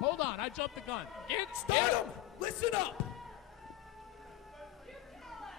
Hold on, I jumped the gun. Get Stardom, listen up.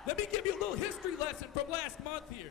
Let me give you a little history lesson from last month here.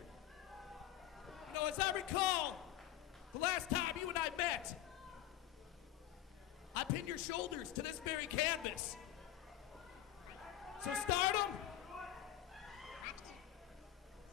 You know, as I recall, the last time you and I met, I pinned your shoulders to this very canvas. So, Stardom,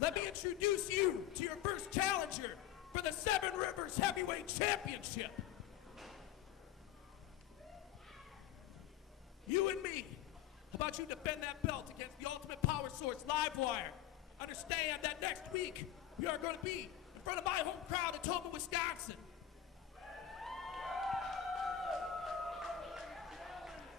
let me introduce you to your first challenger for the Seven Rivers Heavyweight Championship. You and me. How about you defend that belt against the Ultimate Power Source Livewire? Understand that next week we are going to be in front of my home crowd in Tomah, Wisconsin.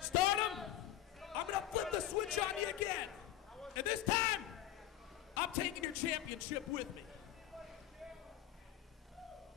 Stardom, I'm going to flip the switch on you again. And this time, I'm taking your championship with me.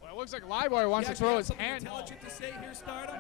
Well, it looks like Livewire wants You to throw his hand intelligent to say here, Stardom?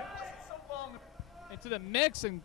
Into the mix and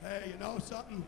Hey, you know something?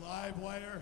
Live wire.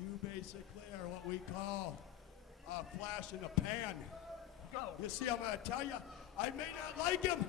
You basically are what we call a flash in the pan. Go. You see, I'm gonna tell you, I may not like him,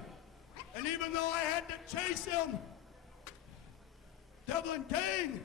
and even though I had to chase him, Devlin Kain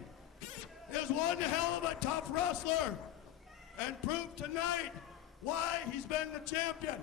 is one hell of a tough wrestler, and proved tonight why he's been the champion.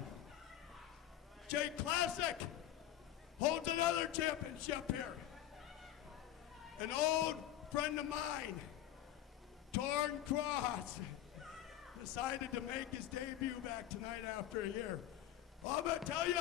Jay Classic holds another championship here. An old friend of mine, Torn Cross, decided to make his debut back tonight after a year. I'm gonna tell you,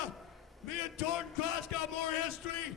me and Torn Cross got more history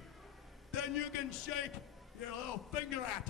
than you can shake your little finger at.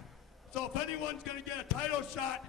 So if anyone's gonna get a title shot,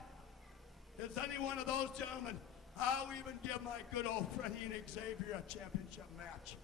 it's any one of those gentlemen. I'll even give my good old friend Ian Xavier a championship match.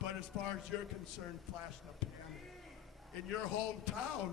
But as far as you're concerned, Flash in the Pan, in your hometown,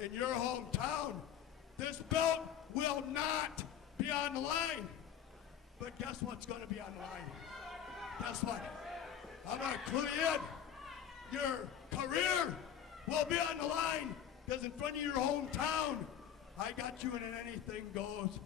in your hometown, this belt will not be on the line. But guess what's going to be on the line? Guess what? I'm to clue you in. Your career will be on the line because in front of your hometown, I got you in an anything goes,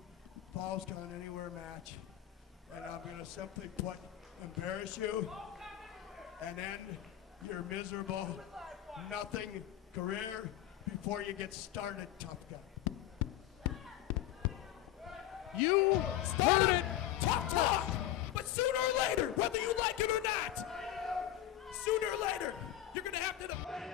falls count anywhere match. And I'm going to simply put, embarrass you and end your miserable nothing career before you get started, tough guy. you Stardom, it. tough talk. But sooner or later, whether you like it or not, sooner or later, you're gonna have to.